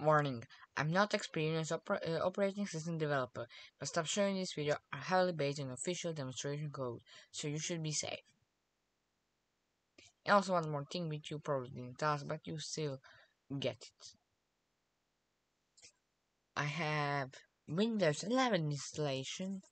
Warning, I'm not experienced oper uh, operating system developer, but stuff showing this video are heavily based on official demonstration code, so you should be safe. And also one more thing which you probably didn't ask, but you still get it. I have Windows 11 installation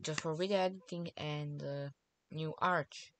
just for video editing and uh, new Arch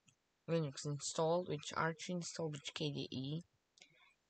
Linux installed, which Arch installed with KDE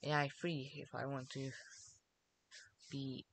AI free if I want to be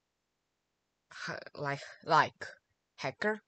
like like hacker.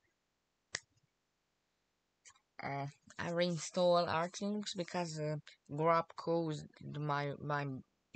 Uh, I reinstall Arch Linux because uh, grub caused my my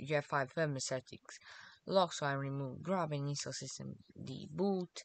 UEFI firmware settings lock, so I remove grub and install system deboot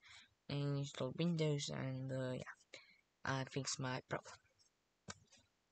and install Windows and uh, yeah, I fix my problem.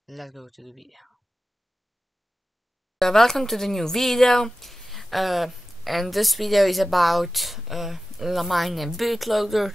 Let's go to the video. Welcome to the new video. Uh, and this video is about uh, Limine bootloader.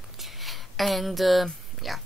And uh, yeah.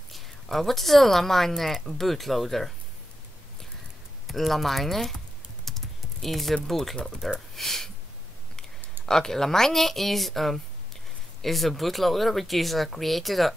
Uh, what is a Limine bootloader? Limine is a bootloader. Okay Limine is um, is a bootloader which is uh, created uh,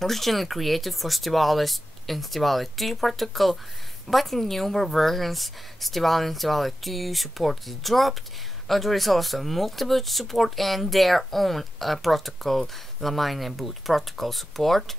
originally created for Stivale and Stivale 2 protocol but in newer versions, Stivale and Stivale 2 support is dropped. Uh, there is also multi-boot support and their own uh, protocol, Limine boot protocol support.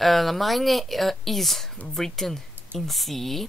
Uh, Limine uh, is written in C,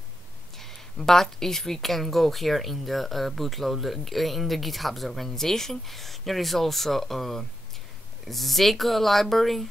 but if we can go here in the uh, bootloader, uh, in the GitHub's organization, there is also a Zig library.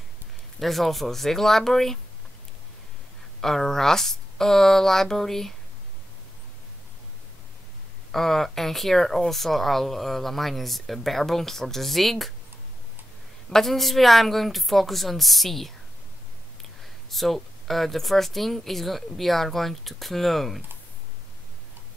There's also Zig library, a Rust uh, library. Uh, and here also I'll uh, Limine is uh, for the Zig. But in this video I'm going to focus on C. So uh, the first thing is we are going to clone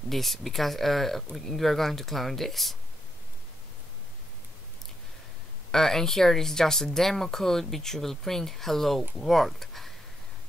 this because uh, we are going to clone this. Uh, and here is just a demo code which will print hello world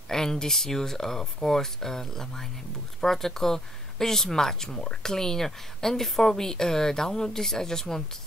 and this use uh, of course uh, Limine boot protocol which is much more cleaner. And before we uh, download this I just want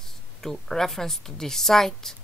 to reference to this site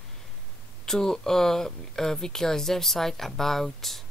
to uh, uh Wikileaks website about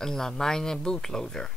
Limine bootloader.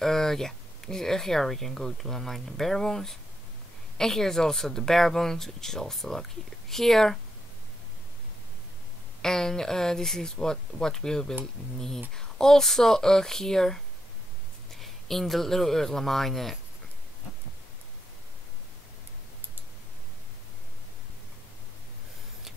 Uh, yeah here we can go to Limine barebones and here's also the barebones which is also like here and uh, this is what what we will need. Also uh, here in the little Limine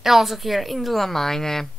and also here in the Limine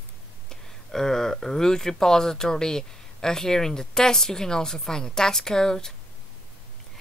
uh, root repository uh, here in the test you can also find the test code.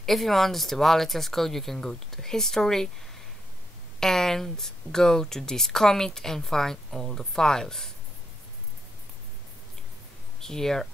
If you want the wallet test code you can go to the history and go to this commit and find all the files. Here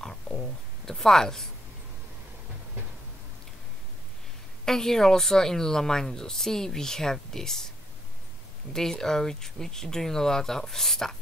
are all the files. And here also in limine.c we have this. This uh, which which doing a lot of stuff.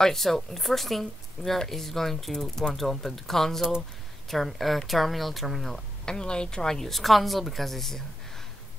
Alright so the first thing we are is going to want to open the console term uh, terminal terminal emulator. I use console because this is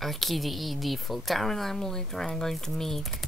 a KDE default terminal emulator I'm going to make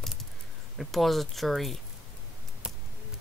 repository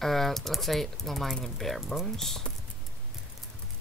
uh, let's say the Limine bare bones.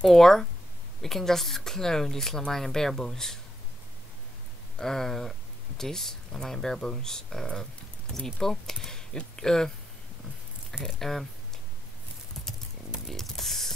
Or we can just clone this Limine barebones uh, this Limine barebones uh, repo. You, uh, okay um, it's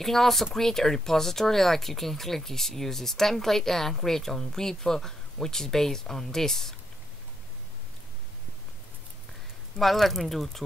you can also create a repository, like you can click this, use this template and create your own repo, which is based on this. But let me do to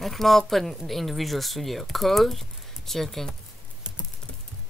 let me open the in Visual Studio Code so you can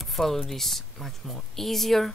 follow this much more easier.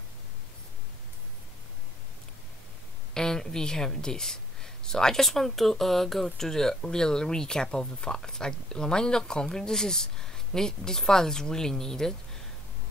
And we have this. So I just want to uh, go to the real recap of the files. Like Limine.config, this is this, this file is really needed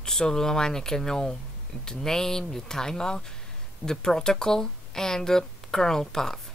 so the miner can know the name, the timeout, the protocol, and the kernel path.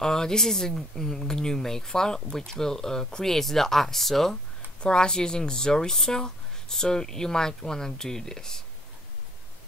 Uh, this is a GNU make file which will uh, create the ISO for us using xorriso, so you might want to do this.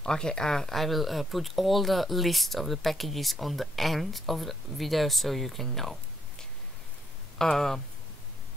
okay uh, I will uh, put all the list of the packages on the end of the video so you can know uh,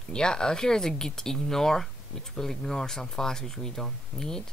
yeah uh, here is a git ignore which will ignore some files which we don't need.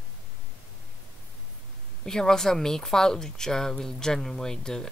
We have also a make file which uh, will generate the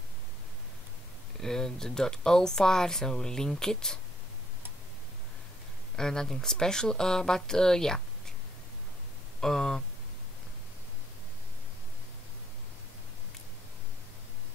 uh, the .o file so we'll link it. Uh, nothing special uh, but uh, yeah. Uh,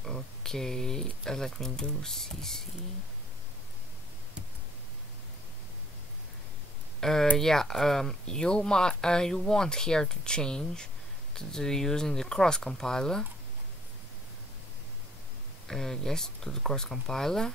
okay let me do cc uh, yeah um, you might uh, you want here to change to the using the cross compiler. Uh, yes to the cross compiler.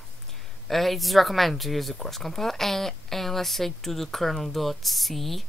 Uh, it is recommended to use the cross compiler and, and let's say to the kernel.c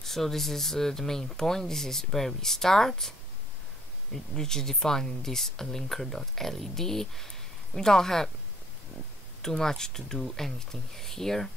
so this is uh, the main point. This is where we start which is defined in this linker.ld we don't have too much to do anything here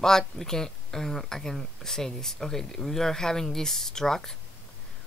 but we can uh, I can say this. Okay we are having this struct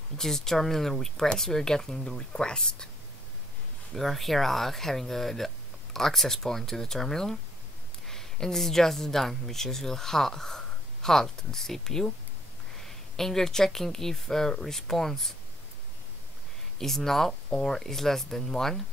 which is terminal request. We are getting the request. We are here uh, having uh, the access point to the terminal. And this is just done which is will ha halt the CPU and we are checking if response is null or is less than 1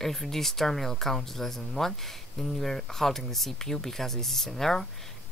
if this terminal count is less than 1 then we're halting the CPU because this is an error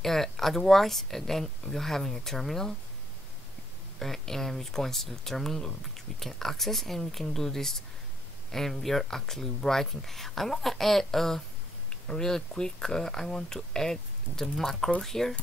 uh, otherwise uh, then we're having a terminal uh, and which points to the terminal which we can access and we can do this and we are actually writing. I want to add a really quick uh, I want to add the macro here.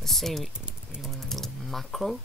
Let's say we, we want to do macro.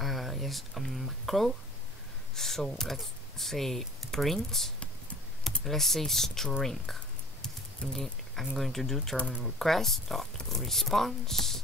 Uh, yes a macro. So let's say print. Let's say string I'm going to do terminal request dot response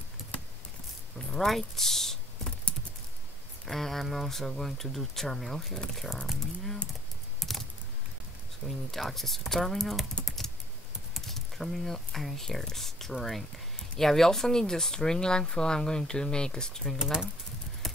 writes and I'm also going to do terminal here terminal. So we need to access the terminal terminal and here string. Yeah we also need the string length so I'm going to make a string length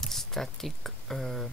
static uh,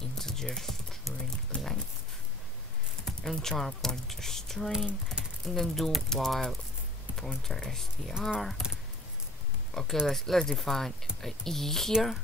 integer string length and char pointer string and then do while pointer str okay let's let's define e here.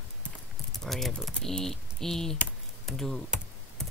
Variable e e do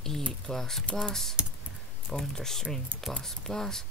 e plus plus pointer string plus plus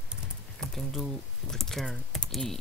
and can do return e.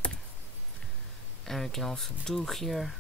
And we can also do here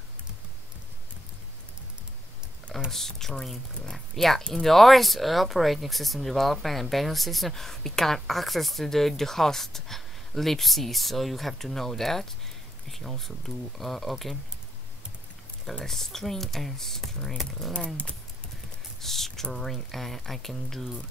string length. Yeah, in the OS operating system development and embedded system, we can't access to the, the host libc, so you have to know that. You can also do, uh, okay, let's string and string length, string, and I can do,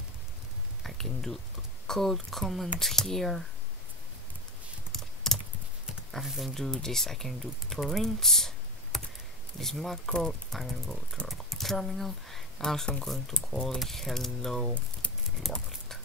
I can do code comment here. I can do this, I can do print this macro I will go to terminal also I'm going to call it hello world.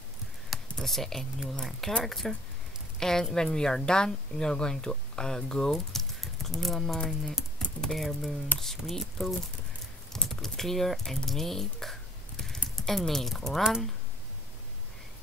Let's say a new line character. And when we are done we are going to uh, go to the mine bare bones repo to clear and make and make run.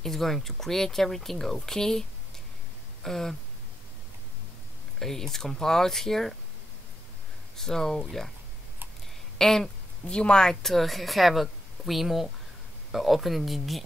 It's going to create everything okay. Uh, it's compiled here. So yeah. And you might uh, have a Qemu uh, open the G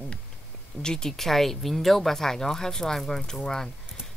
GTK window but I don't have so I'm going to run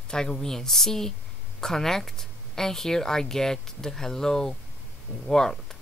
tiger VNC connect and here I get the hello world.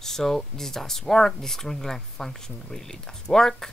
So this does work. This string length function really does work.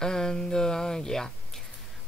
And uh, yeah.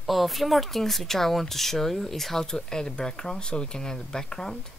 A few more things which I want to show you is how to add a background so we can add a background.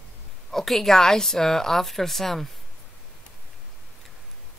Okay guys uh, after some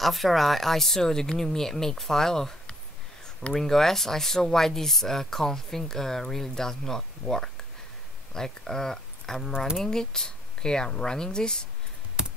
after I, I saw the GNU make file of RingOS I saw why this uh, config uh, really does not work. Like uh, I'm running it. Okay I'm running this.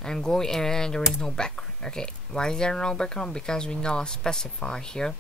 I'm going and there is no background. Okay why is there no background? Because we not specify here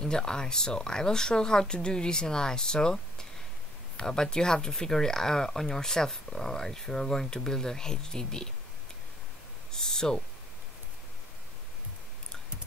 in the ISO I will show how to do this in ISO uh, but you have to figure it out on yourself uh, if you are going to build a HDD so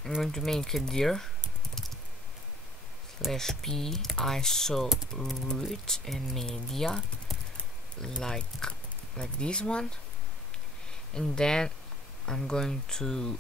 I'm going to make a dir slash p iso root and media like like this one. And then I'm going to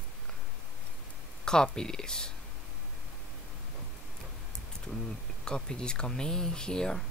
copy this. To copy this command here.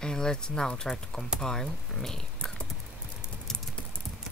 And let's now try to compile make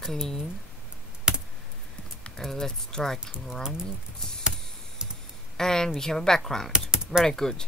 clean let's try to run it. And we have a background. Very good.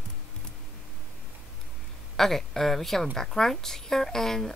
Okay uh, we have a background here and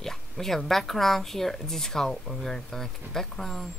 yeah we have a background here. This is how we are implementing the background.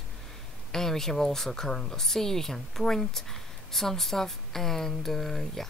And we have also kernel.c we can print some stuff and uh, yeah.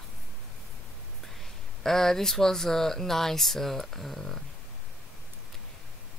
Uh, this was a nice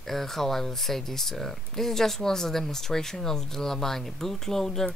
uh, uh, uh, how I will say this this just was a demonstration of the Limine bootloader.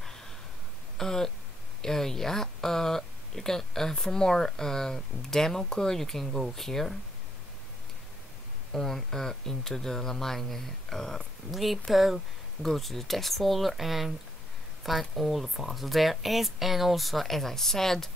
Yeah you can for more demo code you can go here on into the Limine repo go to the test folder and find all the files. There as and also as I said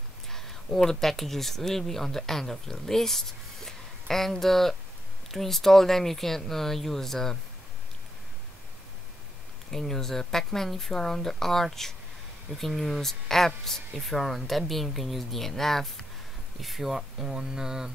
all the packages will be on the end of the list. And uh, to install them you can uh, use you can use uh, Pacman if you are on the Arch you can use apt if you are on Debian you can use DNF if you are on uh,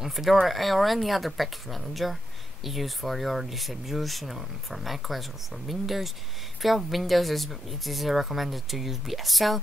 on Fedora or any other package manager used for your distribution or for macOS or for Windows. If you have Windows, it is recommended to use WSL.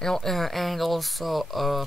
And, uh, and also, uh,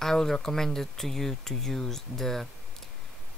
I would recommend it to you to use the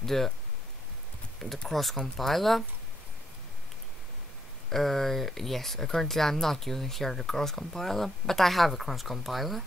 the the cross compiler. Uh, yes, currently I'm not using here the cross compiler, but I have a cross compiler.